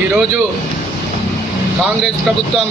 ఈరోజు కాంగ్రెస్ ప్రభుత్వం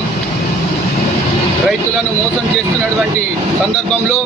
రైతులను మోసం చేస్తున్నటువంటి సందర్భంలో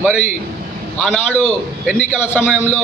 మరి ఆనాడు ఎన్నికల సమయంలో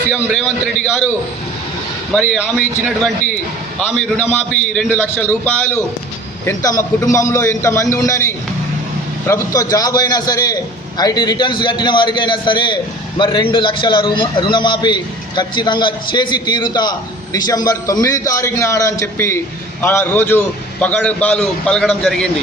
సీఎం రేవంత్ రెడ్డి గారు మరి హామీ ఇచ్చినటువంటి హామీ రుణమాఫీ రెండు లక్షల రూపాయలు ఎంత మా కుటుంబంలో ఎంతమంది ఉండని ప్రభుత్వ జాబ్ అయినా సరే ఐటీ రిటర్న్స్ కట్టిన వారికైనా సరే మరి రెండు లక్షల రుణమాఫీ ఖచ్చితంగా చేసి తీరుతా డిసెంబర్ తొమ్మిది తారీఖు నాడు అని చెప్పి ఆ రోజు పగడబాలు పలకడం జరిగింది.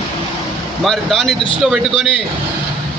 మరి దాన్ని దృష్టిలో పెట్టుకొని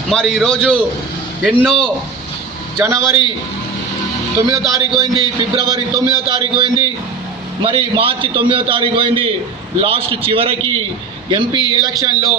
మరి ఈరోజు ఎన్నో జనవరి తొమ్మిదో తారీఖు అయింది ఫిబ్రవరి తొమ్మిదో తారీఖు అయింది మరి మార్చి తొమ్మిదో తారీఖు అయింది లాస్ట్ చివరికి ఎంపీ ఎలక్షన్లో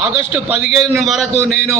ఆగస్టు పదిహేను వరకు నేను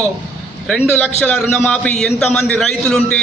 రెండు లక్షల రుణమాఫీ ఎంతమంది రైతులు ఉంటే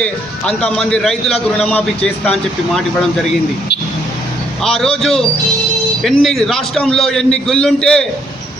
అంతమంది రైతులకు రుణమాఫీ చేస్తా అని చెప్పి మాట ఇవ్వడం జరిగింది. ఆ రోజు ఎన్ని రాష్ట్రంలో ఎన్ని గుళ్ళుంటే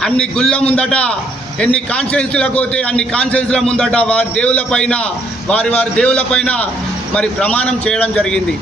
అన్ని గుళ్ళ ముందట ఎన్ని కాన్ఫరెన్స్లకు పోతే అన్ని కాన్ఫరెన్స్ల ముందట వారి దేవుల పైన వారి వారి దేవుల పైన మరి ప్రమాణం చేయడం జరిగింది.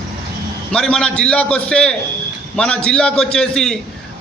మరి మన జిల్లాకు వస్తే మన జిల్లాకు వచ్చేసి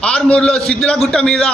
ఆర్మూర్లో సిద్ధులగుట్ట మీద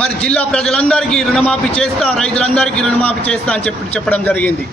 మరి జిల్లా ప్రజలందరికీ రుణమాఫీ చేస్తా రైతులందరికీ రుణమాఫీ చేస్తా అని చెప్పి చెప్పడం జరిగింది.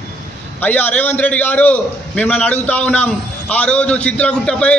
అయ్యా రేవంత్ రెడ్డి గారు మిమ్మల్ని అడుగుతా ఉన్నాం. ఆ రోజు సిద్ధులగుట్టపై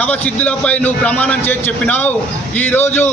నవ సిద్ధులపై నువ్వు ప్రమాణం చేసి చెప్పినావు. ఈరోజు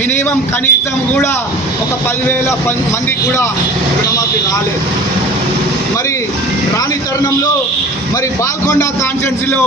మినిమం కనీసం కూడా ఒక పదివేల మందికి కూడా రుణమాఫీ రాలేదు. రాని తరుణంలో మరి బాల్కొండ కాన్స్టెన్సీలో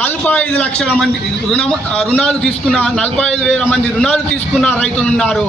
నలభై ఐదు లక్షల మంది రుణ రుణాలు తీసుకున్న నలభై ఐదు వేల మంది రుణాలు తీసుకున్న రైతులు ఉన్నారు.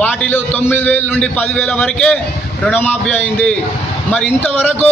వాటిలో తొమ్మిది వేల నుండి పదివేల వరకే రుణమాఫీ అయింది. మరి ఇంతవరకు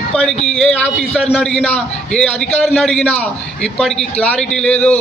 ఇప్పటికీ ఏ ఆఫీసర్ని అడిగినా ఏ అధికారిని అడిగినా ఇప్పటికీ క్లారిటీ లేదు.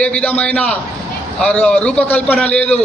ఏ విధమైన రూపకల్పన లేదు.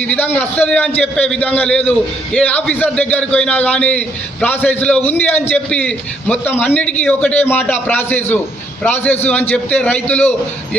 ఈ విధంగా వస్తుంది అని చెప్పే విధంగా లేదు. ఏ ఆఫీసర్ దగ్గరికి పోయినా కానీ ప్రాసెస్లో ఉంది అని చెప్పి మొత్తం అన్నిటికీ ఒకటే మాట ప్రాసెస్. ప్రాసెస్ అని చెప్తే రైతులు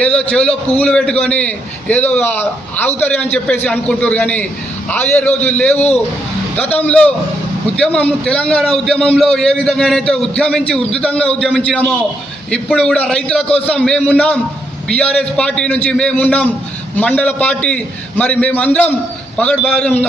ఏదో చెవిలో పువ్వులు పెట్టుకొని ఏదో ఆగుతారు అని చెప్పేసి అనుకుంటారు కానీ ఆగే రోజులు లేవు. గతంలో ఉద్యమం తెలంగాణ ఉద్యమంలో ఏ విధంగానైతే ఉద్యమించి ఉద్ధృతంగా ఉద్యమించినామో ఇప్పుడు కూడా రైతుల కోసం మేమున్నాం. బీఆర్ఎస్ పార్టీ నుంచి మేమున్నాం. మండల పార్టీ మరి మేమందరం పగడ్బందీ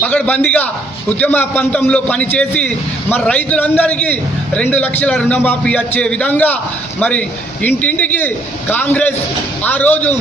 పగడబందిగా ఉద్యమ పంతంలో పనిచేసి మరి రైతులందరికీ రెండు లక్షల రుణమాఫీ వచ్చే విధంగా మరి ఇంటింటికి కాంగ్రెస్ ఆ రోజు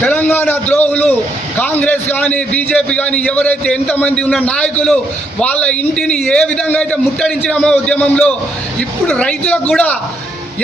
తెలంగాణ ద్రోహులు కాంగ్రెస్ కానీ బీజేపీ కానీ ఎవరైతే ఎంతమంది ఉన్న నాయకులు వాళ్ళ ఇంటిని ఏ విధంగా అయితే ముట్టడించినామో ఉద్యమంలో ఇప్పుడు రైతులకు కూడా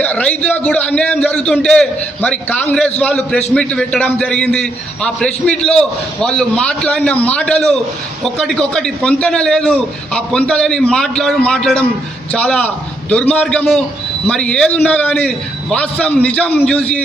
రైతులకు కూడా అన్యాయం జరుగుతుంటే మరి కాంగ్రెస్ వాళ్ళు ప్రెస్ మీట్ పెట్టడం జరిగింది. ఆ ప్రెస్ మీట్లో వాళ్ళు మాట్లాడిన మాటలు ఒకటికొకటి పొంతన లేదు. ఆ పొంతలేని మాట్లాడు మాట్లాడడం చాలా దుర్మార్గము. మరి ఏదున్నా కానీ వాస్తవం నిజం చూసి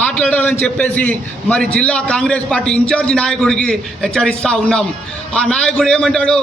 మాట్లాడాలని చెప్పేసి మరి జిల్లా కాంగ్రెస్ పార్టీ ఇన్ఛార్జ్ నాయకుడికి హెచ్చరిస్తూ ఉన్నాం. ఆ నాయకుడు ఏమంటాడు?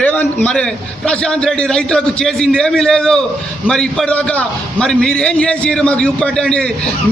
రేవంత్ మరి ప్రశాంత్ రెడ్డి రైతులకు చేసింది ఏమీ లేదు. మరి ఇప్పటిదాకా మరి మీరేం చేసిరు మాకు ఇప్పటండి?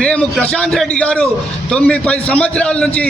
మేము ప్రశాంత్ రెడ్డి గారు తొమ్మిది పది సంవత్సరాల నుంచి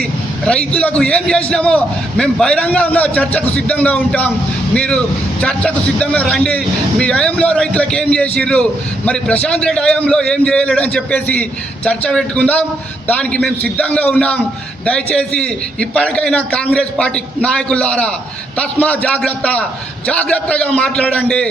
రైతులకు ఏం చేసినామో మేము బహిరంగంగా చర్చకు సిద్ధంగా ఉంటాం. మీరు చర్చకు సిద్ధంగా రండి. మీ హయంలో రైతులకు ఏం చేసిర్రు? మరి ప్రశాంత్ రెడ్డి హయంలో ఏం చేయలేడని చెప్పేసి చర్చ పెట్టుకుందాం. దానికి మేము సిద్ధంగా ఉన్నాం. దయచేసి ఇప్పటికైనా కాంగ్రెస్ పార్టీ నాయకులారా తస్మా జాగ్రత్త జాగ్రత్తగా మాట్లాడండి.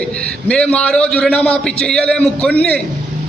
మేము ఆ రోజు రుణమాఫీ చేయలేము. కొన్ని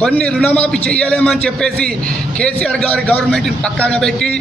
కొన్ని రుణమాఫీ చేయలేమని చెప్పేసి కేసీఆర్ గారి గవర్నమెంట్ని పక్కన పెట్టి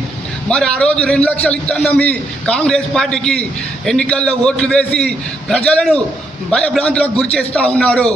మరి ఆ రోజు రెండు లక్షలు ఇస్తున్న మీ కాంగ్రెస్ పార్టీకి ఎన్నికల్లో ఓట్లు వేసి ప్రజలను భయభ్రాంతులకు గురి చేస్తూ ఉన్నారు.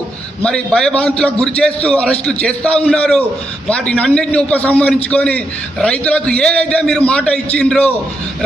మరి భయభ్రాంతులకు గురి చేస్తూ అరెస్టులు చేస్తూ ఉన్నారు. వాటిని అన్నింటిని ఉపసంహరించుకొని రైతులకు ఏదైతే మీరు మాట ఇచ్చిండ్రో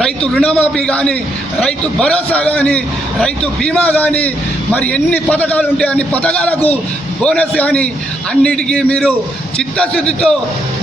రైతు రుణమాఫీ కానీ రైతు భరోసా కానీ రైతు బీమా కానీ మరి ఎన్ని పథకాలు ఉంటాయి అన్ని పథకాలకు బోనస్ కానీ అన్నిటికీ మీరు చిత్తశుద్ధితో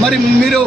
మరి మీరు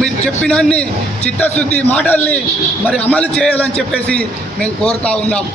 మీరు చెప్పినన్ని చిత్తశుద్ధి మాటల్ని మరి అమలు చేయాలని చెప్పేసి మేము కోరుతా ఉన్నాం.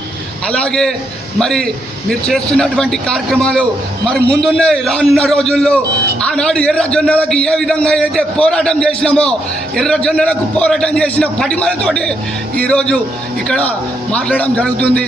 అలాగే మరి మీరు చేస్తున్నటువంటి కార్యక్రమాలు మరి ముందున్నాయి రానున్న రోజుల్లో. ఆనాడు ఎర్రజొన్నలకు ఏ విధంగా అయితే పోరాటం చేసినామో ఎర్రజొన్నలకు పోరాటం చేసిన పటిమలతోటి ఈరోజు ఇక్కడ మాట్లాడడం జరుగుతుంది.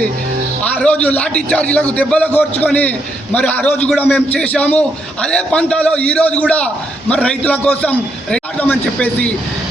ఆ రోజు లాఠీ చార్జీలకు దెబ్బలు కోర్చుకొని మరి ఆ రోజు కూడా మేము చేశాము. అదే పంతాలో ఈరోజు కూడా మరి రైతుల కోసం రేటమని చెప్పేసి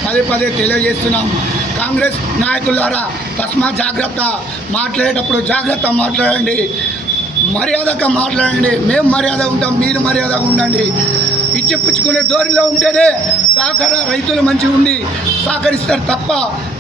పదే పదే తెలియజేస్తున్నాం. కాంగ్రెస్ నాయకులారా తస్మా జాగ్రత్త. మాట్లాడేటప్పుడు జాగ్రత్త మాట్లాడండి. మర్యాదగా మాట్లాడండి. మేము మర్యాద ఉంటాం మీరు మర్యాదగా ఉండండి. ఇచ్చి పుచ్చుకునే ధోరణిలో ఉంటేనే సహకార రైతులు మంచి ఉండి సహకరిస్తారు తప్ప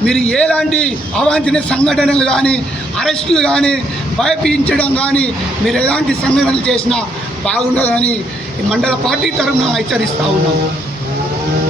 మీరు ఎలాంటి అవాంఛనీయ సంఘటనలు కానీ అరెస్టులు కానీ భయపించడం కానీ మీరు ఎలాంటి సంఘటనలు చేసినా బాగుండదని ఈ మండల పార్టీ తరఫున హెచ్చరిస్తూ ఉన్నాము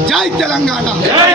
జై తెలంగాణ. జై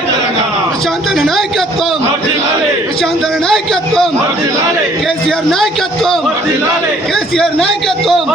ప్రశాంతన నాయకత్వం. వర్ధిల్లాలి ప్రశాంతన నాయకత్వం. కేసీఆర్ నాయకత్వం. కేసీఆర్ నాయకత్వం.